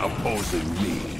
opposing me.